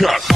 cut.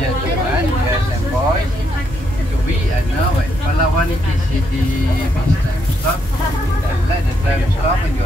And gentlemen, girls and boys, we are now Palawan TCD Beach Time Stop. And let the time stop and you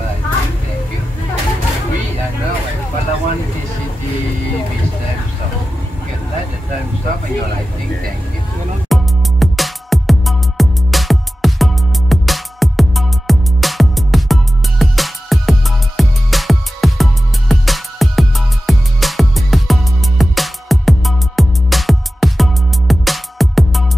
thank you. We are now Palawan TCD Beach Time Stop. Let the time stop and you thank you.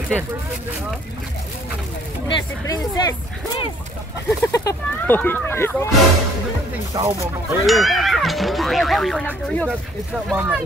Sir. Na si Princess. Yes. It's not mama. It's not mama.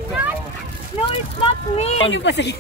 No, it's not me. Ano ba sige?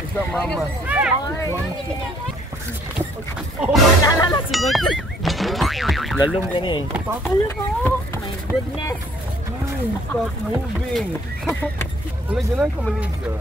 It's not mama. Naalala si Michael. Lalong ka niya eh. Ano po? My goodness moving! Stop moving! Wala dyan ang kamaliga.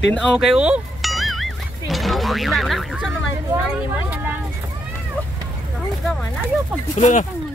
Tinaw kayo? Tinaw? Wala na. Gusto naman. Wala na. Ayaw pag-tinaw.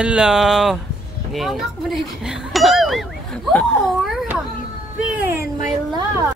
Hello. Yeah. Anak. Where have you been, my love?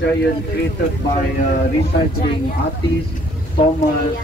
Giant created by uh, recycling artist Thomas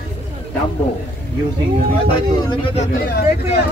Dambo using recycled material.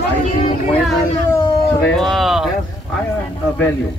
I think whether trash Wow. has uh, value.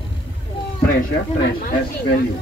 Yeah? trash has value.